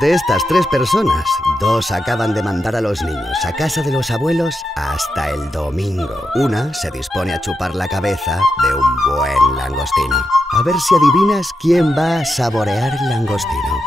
De estas tres personas, dos acaban de mandar a los niños a casa de los abuelos hasta el domingo. Una se dispone a chupar la cabeza de un buen langostino. A ver si adivinas quién va a saborear el langostino.